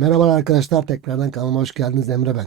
Merhaba arkadaşlar tekrardan kanalıma hoş geldiniz Emre ben.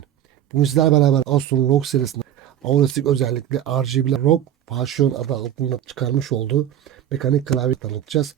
Bugün sizlerle beraber Asus'un ROG serisinde Aurestic özellikle RGB ROG Passion adı altında çıkarmış olduğu mekanik klavye tanıtacağız.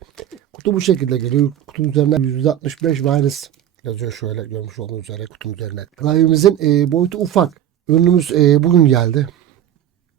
Kutu bu şekilde geliyor. Kutunun üzerinde 165 wireless yazıyor şöyle görmüş olduğunuz üzere kutunun üzerine. Klavyemizin e, boyutu ufak. Ürünümüz e, bugün geldi.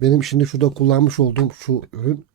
Benim şimdi şurada kullanmış olduğum şu ürün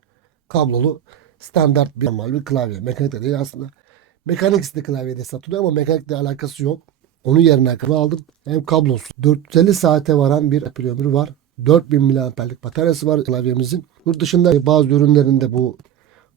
kablolu standart bir normal bir klavye. Mekanik de değil aslında. Mekanik isimli klavyede satılıyor ama mekanikle alakası yok. Onun yerine kablo aldım. Hem kablosu. 450 saate varan bir pil ömrü var. 4000 miliamperlik bataryası var klavyemizin. Yurt dışında bazı ürünlerinde bu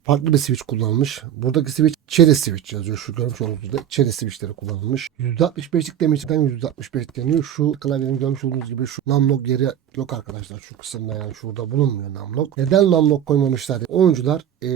farklı bir switch kullanılmış. Buradaki switch Cherry switch yazıyor. Şu görmüş olduğunuz üzere Cherry switchleri kullanılmış. %65'lik demişten %65 deniyor. Şu klavyenin görmüş olduğunuz gibi şu numlock yeri yok arkadaşlar. Şu kısımda yani şurada bulunmuyor numlock. Neden numlock koymamışlar? Oyuncular e,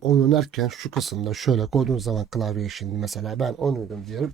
oynarken şu kısımda şöyle koyduğunuz zaman klavyeyi şimdi mesela ben oynuyorum diyelim.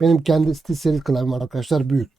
Benim kendi SteelSeries klavyem arkadaşlar büyük.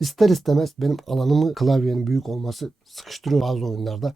İster istemez benim alanımı klavyenin büyük olması sıkıştırıyor bazı oyunlarda.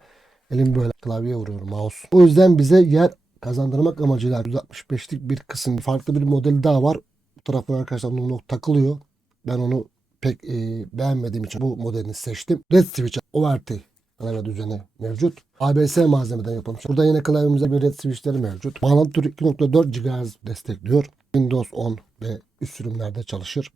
Elim böyle klavyeye vuruyorum mouse. O yüzden bize yer kazandırmak amacıyla 165'lik bir kısım farklı bir modeli daha var. Bu taraftan arkadaşlar numlok takılıyor. Ben onu pek e, beğenmediğim için bu modelini seçtim. Red Switch ORT klavye düzeni mevcut. ABS malzemeden yapılmış. Burada yine klavyemizde bir red switchleri mevcut. Bağlantı türü 2.4 GHz destekliyor. Windows 10 ve üst sürümlerde çalışır.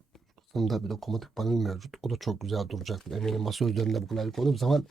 Bunda bir dokunmatik panel mevcut. O da çok güzel duracak. Eminim masa üzerinde bu klavye koyduğum zaman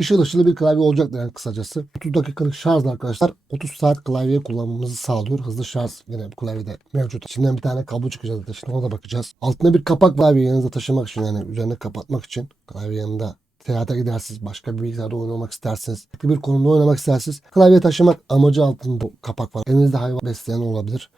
ışıl ışılı bir klavye olacaktır yani kısacası. 30 dakikalık şarjla arkadaşlar 30 saat klavye kullanmamızı sağlıyor. Hızlı şarj yine bu klavyede mevcut. İçinden bir tane kablo çıkacak zaten. Şimdi ona da bakacağız. Altında bir kapak klavye yanınızda taşımak için yani üzerine kapatmak için klavye yanında seyahate gidersiniz, başka bir bilgisayarda oynamak isterseniz, bir konumda oynamak isterseniz klavye taşımak amacı altında kapak var. Elinizde hayvan besleyen olabilir.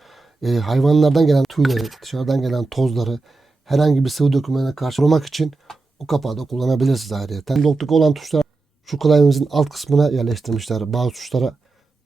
Ee, hayvanlardan gelen tüyleri, dışarıdan gelen tozları herhangi bir sıvı dökümlerine karşı korumak için o kapağı da kullanabilirsiniz ayrıca. Loktaki olan tuşlar şu klavyemizin alt kısmına yerleştirmişler. Bazı tuşlara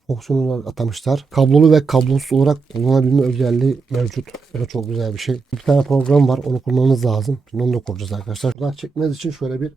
fonksiyon olarak atamışlar. Kablolu ve kablosuz olarak kullanabilme özelliği mevcut. Bu da çok güzel bir şey. Bir tane program var. Onu kurmanız lazım. Şimdi onu da kuracağız arkadaşlar. Buradan çekmeniz için şöyle bir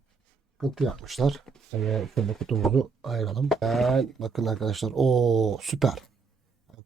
sıkıntı yapmışlar. Evet, şöyle kutumuzu ayıralım. Ben, bakın arkadaşlar. o süper.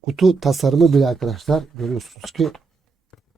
Kutu tasarımı bile arkadaşlar görüyorsunuz ki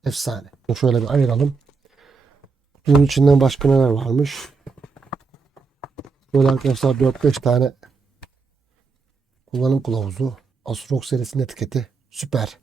efsane. Şöyle bir ayıralım. Bunun içinden başka neler varmış? Böyle arkadaşlar 4-5 tane kullanım kılavuzu. Asus serisinin etiketi. Süper.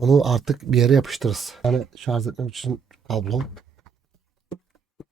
Bunu artık bir yere yapıştırırız. Yani şarj etmek için kablo.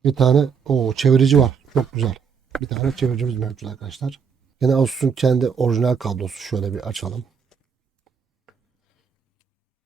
Bir tane o çevirici var. Çok güzel. Bir tane çeviricimiz mevcut arkadaşlar. Yine Asus'un kendi orijinal kablosu. Şöyle bir açalım.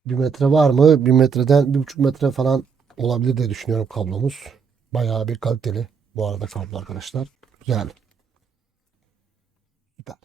Bir metre var mı? Bir metreden bir buçuk metre falan olabilir diye düşünüyorum kablomuz. Bayağı bir kaliteli bu arada kablo arkadaşlar. Güzel. Süper.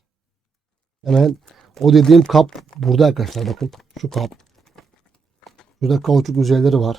Hemen o dediğim kap burada arkadaşlar bakın. Şu kap. Burada kauçuk yüzeyleri var.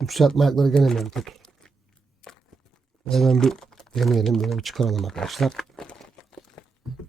Yükseltme ayakları gene mevcut. Hemen bir deneyelim. Böyle bir çıkaralım arkadaşlar.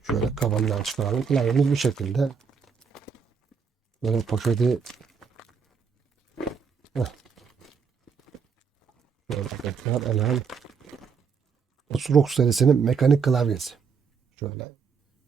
Şöyle kabanından çıkaralım. Klavyemiz bu şekilde. Böyle poşeti Heh. Şöyle arkadaşlar hemen Asus serisinin mekanik klavyesi. Şöyle.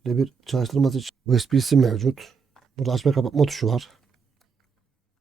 Böyle bir çalıştırması için USB-C mevcut. Burada açma kapatma tuşu var.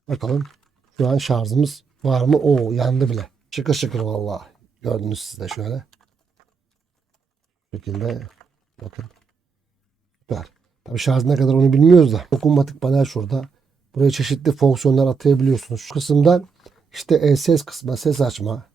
Bakalım. Şu an şarjımız var mı? Oo yandı bile. Şıkır şıkır vallahi. Gördünüz siz de şöyle. Bu şekilde bakın. Süper. Tabi şarj ne kadar onu bilmiyoruz da. Dokunmatik panel şurada. Buraya çeşitli fonksiyonlar atayabiliyorsunuz. Şu kısımdan işte e, ses kısmı, ses açma,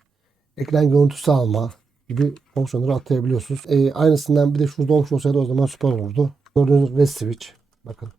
ekran görüntüsü alma gibi fonksiyonları atayabiliyorsunuz. E, aynısından bir de şurada olmuş olsaydı o zaman süper olurdu. Gördüğünüz Red Switch. Bakın.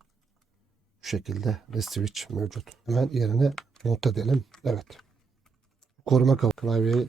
Şu şekilde Red Switch mevcut. Hemen yerine not edelim. Evet. Koruma klavyeyi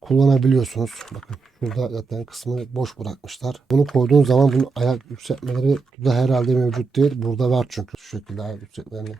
kullanabiliyorsunuz. Bakın şurada zaten kısmını boş bırakmışlar. Bunu koyduğun zaman bunun ayak yükseltmeleri da herhalde mevcut değil. Burada var çünkü şu şekilde ayak yükseltmelerini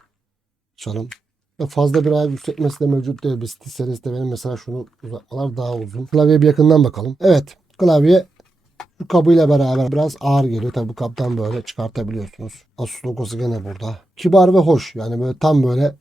açalım. Fazla bir ayak yükseltmesi de mevcut değil. Bir stil serisinde benim mesela şunu uzatmalar daha uzun. Klavyeye bir yakından bakalım. Evet klavye şu kabıyla beraber biraz ağır geliyor. Tabi bu kaptan böyle çıkartabiliyorsunuz. Asus logosu gene burada. Kibar ve hoş. Yani böyle tam böyle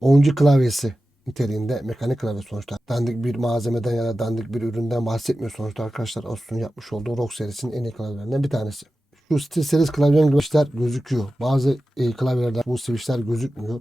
oyuncu klavyesi niteliğinde mekanik klavye sonuçta. Dandik bir malzemeden ya da dandik bir üründen bahsetmiyor sonuçta arkadaşlar. Asus'un yapmış olduğu ROG serisinin en iyi klavyelerinden bir tanesi. Şu SteelSeries klavyenin gibi işler gözüküyor. Bazı e, klavyelerde bu switchler gözükmüyor.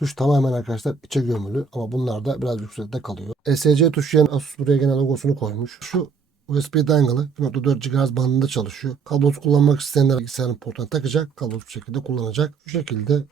Tuş tamamen arkadaşlar içe gömülü ama bunlar da biraz yüksekte kalıyor. ESC tuşu yani Asus buraya gene logosunu koymuş. Şu USB dangle'ı 1.4 GHz bandında çalışıyor. Kablosuz kullanmak isteyenler bilgisayarın portuna takacak. Kablosuz bir şekilde kullanacak. Şu şekilde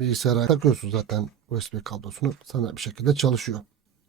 bilgisayara takıyorsun zaten USB kablosunu. Sana bir şekilde çalışıyor.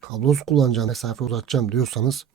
Kablosuz kullanacağım, mesafe uzatacağım diyorsanız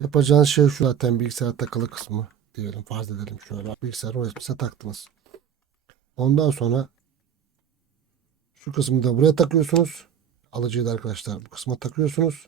yapacağınız şey şu zaten bilgisayara takılı kısmı diyelim farz edelim şöyle. Bilgisayarın USB'sine taktınız. Ondan sonra şu kısmı da buraya takıyorsunuz. Alıcıyı da arkadaşlar bu kısma takıyorsunuz.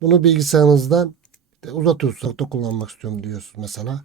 Bunu bilgisayarınızdan işte uzatıyorsunuz. Uzakta kullanmak istiyorum diyorsunuz mesela.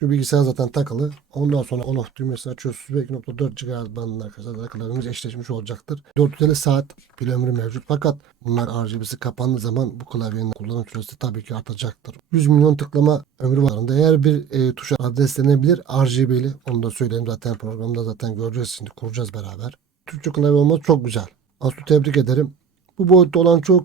Şu bilgisayar zaten takılı. Ondan sonra on off düğmesini açıyorsunuz ve 2.4 GHz bandında arkadaşlar klavyemiz eşleşmiş olacaktır. 450 saat pil ömrü mevcut. Fakat bunlar RGB'si kapandığı zaman bu klavyenin kullanım süresi tabii ki artacaktır. 100 milyon tıklama ömrü varında eğer bir e, tuşa adreslenebilir RGB'li onu da söyleyeyim zaten programda zaten göreceğiz şimdi kuracağız beraber. Türkçe klavye olması çok güzel. Aslında tebrik ederim. Bu boyutta olan çoğu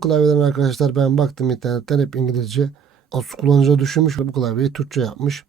klavyelerin arkadaşlar ben baktım internetten hep İngilizce. Asus kullanıcı düşünmüş ve bu klavyeyi Türkçe yapmış.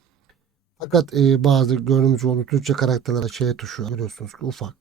Fakat e, bazı görmüş olduğu Türkçe karakterlere şey tuşu görüyorsunuz ki ufak.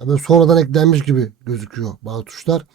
Yani sonradan eklenmiş gibi gözüküyor bazı tuşlar.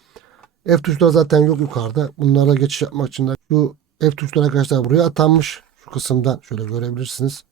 F tuşları zaten yok yukarıda. Bunlara geçiş yapmak için de şu F tuşları arkadaşlar buraya atanmış. Şu kısımdan şöyle görebilirsiniz.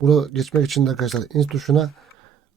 Bunu geçmek için de arkadaşlar int tuşuna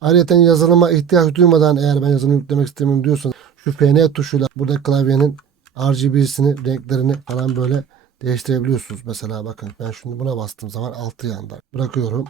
Ayrıca yazılıma ihtiyaç duymadan eğer ben yazılım yüklemek istemiyorum diyorsanız şu FN tuşuyla burada klavyenin RGB'sini, renklerini falan böyle değiştirebiliyorsunuz. Mesela bakın ben şimdi buna bastığım zaman altı yanda bırakıyorum.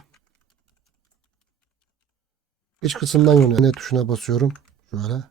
İç kısımdan yanıyor. Ne tuşuna basıyorum. Şöyle.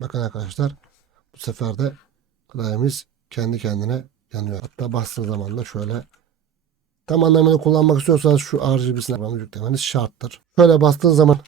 Bakın arkadaşlar bu sefer de klavyemiz kendi kendine yanıyor. Hatta bastığım zaman da şöyle tam anlamıyla kullanmak istiyorsanız şu RGB'sini programı yüklemeniz şarttır. Şöyle bastığın zaman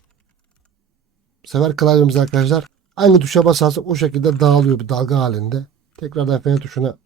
sefer klavyemiz arkadaşlar hangi tuşa basarsak o şekilde dağılıyor bir dalga halinde. Tekrardan F tuşuna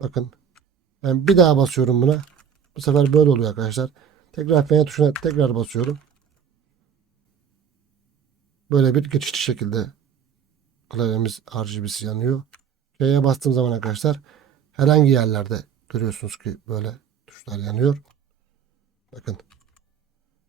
bakın. Ben bir daha basıyorum buna. Bu sefer böyle oluyor arkadaşlar. Tekrar F tuşuna tekrar basıyorum. Böyle bir geçişli şekilde klavyemiz RGB'si yanıyor. F'ye bastığım zaman arkadaşlar herhangi yerlerde görüyorsunuz ki böyle tuşlar yanıyor. Bakın.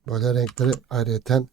Böyle renkleri ayrıyeten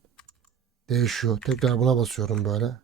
değişiyor. Tekrar buna basıyorum böyle.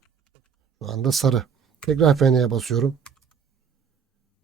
Şu anda sarı. Tekrar F'ye basıyorum.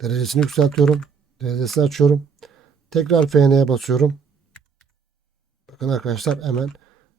Derecesini yükseltiyorum. Derecesini açıyorum. Tekrar F'ye basıyorum. Bakın arkadaşlar hemen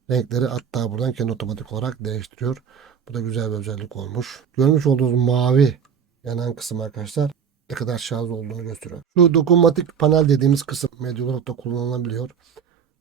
renkleri hatta buradan kendi otomatik olarak değiştiriyor. Bu da güzel bir özellik olmuş. Görmüş olduğunuz mavi yanan kısım arkadaşlar ne kadar şarj olduğunu gösteriyor. Şu dokunmatik panel dediğimiz kısım medya olarak da kullanılabiliyor.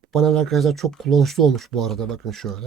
Bu panel arkadaşlar çok kullanışlı olmuş bu arada. Bakın şöyle.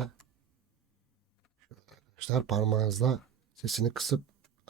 Arkadaşlar parmağınızla sesini kısıp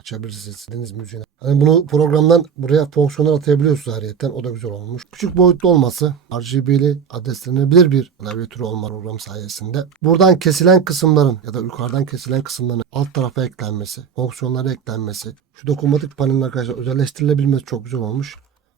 açabilirsiniz istediğiniz müziğini. Hani bunu programdan buraya fonksiyonlar atayabiliyorsunuz ayrıca. O da güzel olmuş. Küçük boyutlu olması RGB'li adreslenebilir bir klavyatürü olma program sayesinde. Buradan kesilen kısımların ya da yukarıdan kesilen kısımların alt tarafa eklenmesi, fonksiyonlara eklenmesi, şu dokunmatik panelin arkadaşlar özelleştirilebilmesi çok güzel olmuş.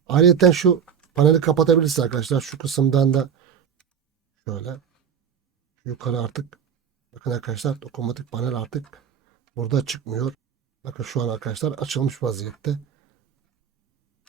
Ayrıca şu paneli kapatabilirsiniz arkadaşlar. Şu kısımdan da şöyle yukarı artık bakın arkadaşlar dokunmatik panel artık burada çıkmıyor. Bakın şu an arkadaşlar açılmış vaziyette.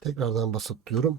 Tekrardan basıp diyorum.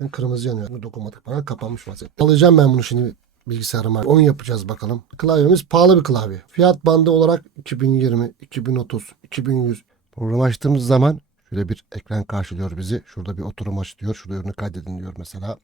Ben kırmızı yanıyor. Dokunmatik panel kapanmış vaziyette. Alacağım ben bunu şimdi bilgisayarıma. Onu yapacağız bakalım. Klavyemiz pahalı bir klavye. Fiyat bandı olarak 2020, 2030, 2100. Programı açtığımız zaman şöyle bir ekran karşılıyor bizi. Şurada bir oturum aç diyor. Şurada ürünü kaydedin diyor mesela.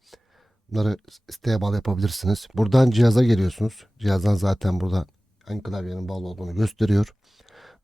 Bunları isteğe bağlı yapabilirsiniz. Buradan cihaza geliyorsunuz. Cihazdan zaten burada hangi klavyenin bağlı olduğunu gösteriyor.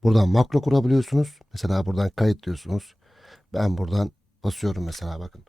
Buradan makro kurabiliyorsunuz. Mesela buradan kayıt diyorsunuz. Ben buradan basıyorum mesela bakın.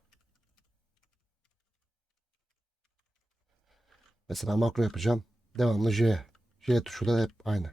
Mesela makro yapacağım. Devamlı J. J tuşuyla hep aynı.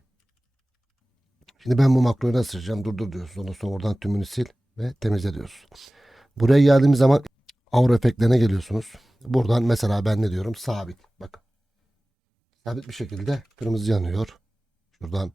Şimdi ben bu makroyu nasıl sileceğim? Durdur diyorsunuz. Ondan sonra oradan tümünü sil ve temizle diyorsunuz. Buraya geldiğimiz zaman Aura efektlerine geliyorsunuz. Buradan mesela ben ne diyorum? Sabit. Bakın. Sabit bir şekilde kırmızı yanıyor. Şuradan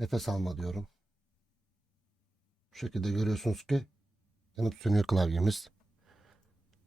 nefes alma diyorum. Bu şekilde görüyorsunuz ki yanıp sönüyor klavyemiz.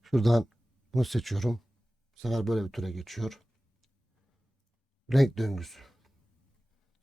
Şuradan bunu seçiyorum. Bu sefer böyle bir türe geçiyor. Renk döngüsü.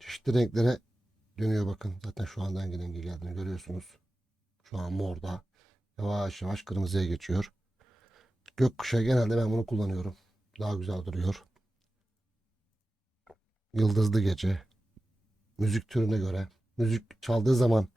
Çeşitli renklere dönüyor bakın. Zaten şu anda hangi rengi geldiğini görüyorsunuz. Şu an morda. Yavaş yavaş kırmızıya geçiyor. Gökkuşağı genelde ben bunu kullanıyorum. Daha güzel duruyor. yıldızlı gece, müzik türüne göre, müzik çaldığı zaman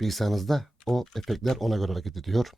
bilgisayarınızda o efektler ona göre hareket ediyor.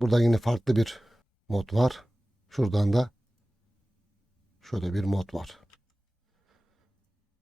Burada yine farklı bir mod var. Şuradan da şöyle bir mod var.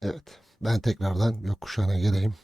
Evet. Ben tekrardan gökkuşağına geleyim.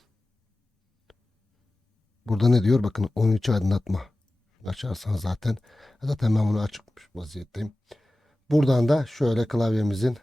Burada ne diyor? Bakın 13 aydınlatma. Açarsanız zaten. Zaten ben bunu açmış vaziyetteyim. Buradan da şöyle klavyemizin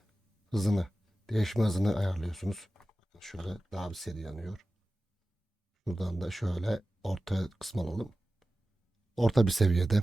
hızını, değişme hızını ayarlıyorsunuz. Şöyle daha bir seri yanıyor. Buradan da şöyle orta kısmı alalım. Orta bir seviyede.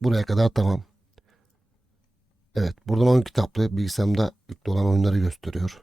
Buraya kadar tamam. Evet. Buradan oyun kitaplığı bilgisayarımda yüklü olan oyunları gösteriyor.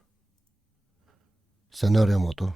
Senaryo modu.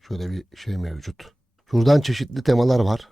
Şöyle bir şey mevcut. Şuradan çeşitli temalar var.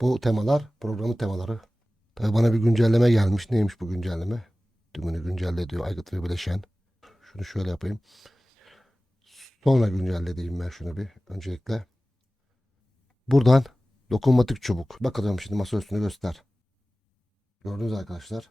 Bu temalar programın temaları. Tabii bana bir güncelleme gelmiş. Neymiş bu güncelleme? Tümünü güncelle diyor Aygıt ve Bileşen. Şunu şöyle yapayım. Sonra güncelle diyeyim ben şunu bir. Öncelikle. Buradan dokunmatik çubuk. Bakalım şimdi masa üstünü göster. Gördünüz arkadaşlar.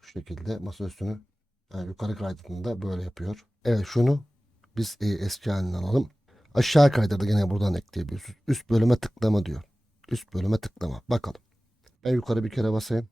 Şu şekilde masa üstünü yani yukarı kaydırdığında böyle yapıyor. Evet şunu biz e, eski halinden alalım. Aşağı kaydırdı gene buradan ekleyebiliyorsunuz. Üst bölüme tıklama diyor. Üst bölüme tıklama. Bakalım. Ben yukarı bir kere basayım.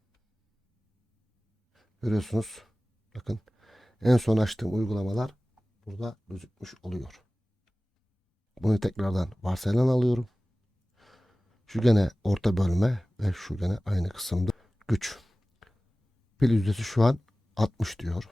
Görüyorsunuz. Bakın. En son açtığım uygulamalar burada gözükmüş oluyor. Bunu tekrardan varsayılan alıyorum. Şu gene orta bölme ve şu gene aynı kısımda güç. Pil yüzdesi şu an 60 diyor.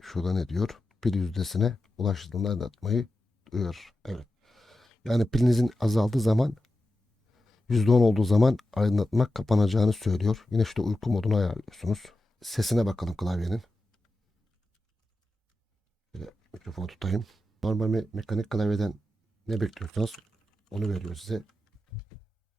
Şurada ne diyor? Pil yüzdesine ulaştığında aydınlatmayı duyuyor. Evet. Yani pilinizin azaldığı zaman %10 olduğu zaman aydınlatma kapanacağını söylüyor. Yine işte uyku modunu ayarlıyorsunuz. Sesine bakalım klavyenin. Şöyle mikrofonu tutayım. Normal bir mekanik klavyeden ne bekliyorsanız onu veriyor size.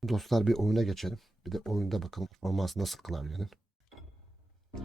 Dostlar bir oyuna geçelim. Bir de oyunda bakalım performansı nasıl klavyenin.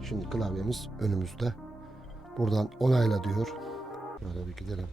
Şimdi klavyemiz önümüzde. Buradan onayla diyor. Böyle bir gidelim.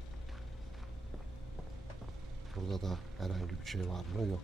Burada da herhangi bir şey var mı? Yok.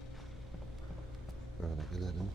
Böyle gidelim.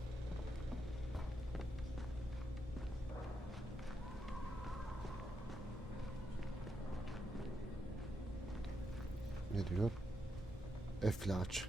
Ne diyor? F'le aç.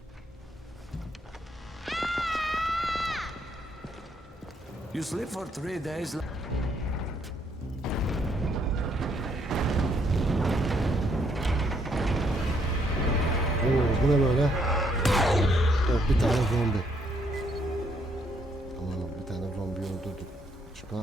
You sleep for three days. Oo, bu ne böyle? Oh, bir tane zombi. Tamam bir tane zombi öldürdük. Başka?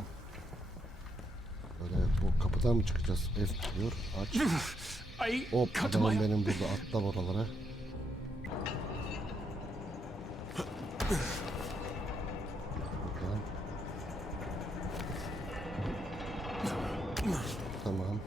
Böyle bu kapıdan mı çıkacağız? F diyor. Aç. Hop my benim burada atla oralara. Tamam.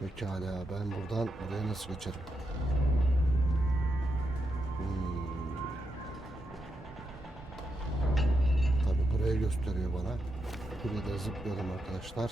Pekala ben buradan buraya nasıl geçerim? Hmm. Tabi buraya gösteriyor bana. Buraya da zıplayalım arkadaşlar.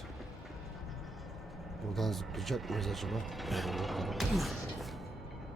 Buradan zıplayacak mıyız acaba?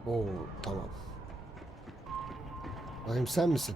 Oo tamam. Rahim sen misin?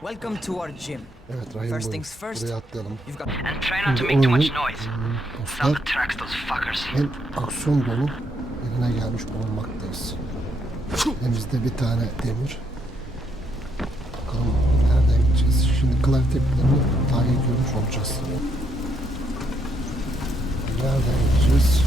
Welcome to our gym. Evet Rahim First things first. Buraya atlayalım. You've got And try not to make too much noise. Sound attracts those fuckers. en aksiyon dolu yerine gelmiş bulunmaktayız. Elimizde bir tane demir. Bakalım nereden gideceğiz? Şimdi klavye tepkilerini daha iyi görmüş olacağız. Nereden gideceğiz?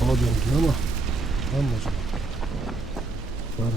Sola döndü ama tamam mı acaba? Mi?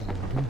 Gelelim.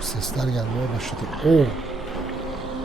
Sesler gelmeye başladı. Oo!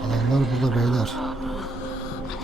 Adamlar burada beyler.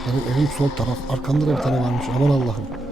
Benim evim sol taraf. Arkamda da bir tane varmış. Aman Allah'ım.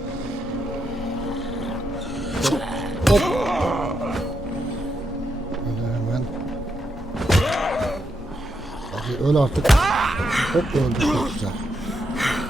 Öl artık. Hop öldü çok güzel.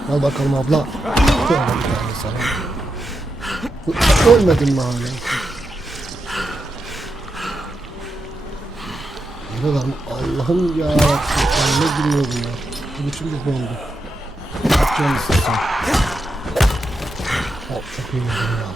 Gel bakalım abla. Şöyle bir tane sana. Ölmedin mi hala? Geliyorlar mı? Allah'ım ya. Ne giriyor bunlar? Bu biçim bir bomba. Ne yapacaksın sen? Hop çok iyi vurdun ya.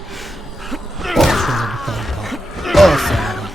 Al şöyle bir tane daha. Al sana. da.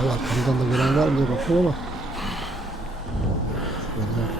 Allah diye bakıyorum ama. Şöyle. Bilmiyorum.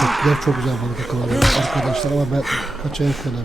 Tepkiler çok güzel arada klavye arkadaşlar ama ben kaçayım klavye.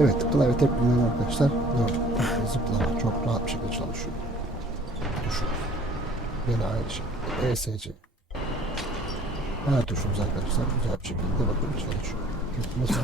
Evet klavye tepkileri arkadaşlar. Dört zıplama çok rahat bir şekilde çalışıyor. Düşün. Yine aynı şekilde. ESC. Her tuşumuz arkadaşlar güzel bir şekilde bakın çalışıyor. Mesela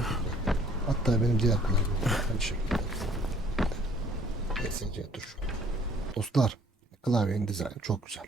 hatta benim diğer klavyem de aynı şekilde. ESC tuşu. Dostlar klavyenin dizaynı çok güzel.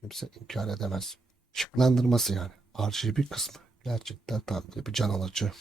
Kimse inkar edemez. Şıklandırması yani. RGB kısmı. Gerçekten tam bir can alıcı.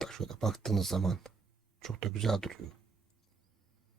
Hatta şöyle baktığınız zaman çok da güzel duruyor.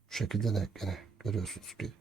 Bu şekilde de gene görüyorsunuz ki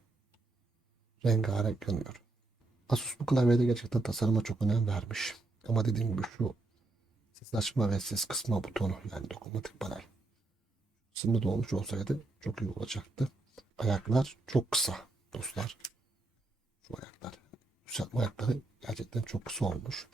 rengarenk yanıyor. Asus bu klavyede gerçekten tasarıma çok önem vermiş. Ama dediğim gibi şu ses açma ve ses kısma butonu yani dokunmatik panel kısımda da olmuş olsaydı çok iyi olacaktı. Ayaklar çok kısa dostlar. Şu ayaklar. Yükseltme ayakları gerçekten çok kısa olmuş.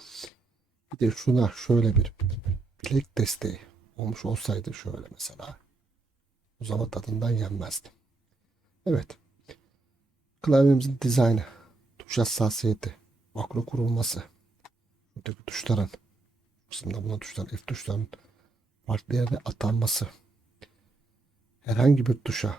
Bir de şuna şöyle bir bilek desteği olmuş olsaydı şöyle mesela. O zaman tadından yenmezdi. Evet. Klavyemizin dizaynı, tuş hassasiyeti, makro kurulması, buradaki tuşların, kısımda bulunan tuşların, F tuşlarının farklı yere atanması, herhangi bir tuşa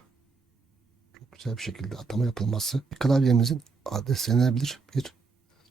güzel bir şekilde atama yapılması, klavyemizin adreslenebilir bir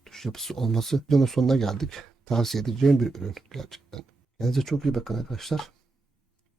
tuş yapısı olması. Videonun sonuna geldik. Tavsiye edeceğim bir ürün gerçekten. Kendinize çok iyi bakın arkadaşlar.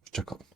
Hoşçakalın.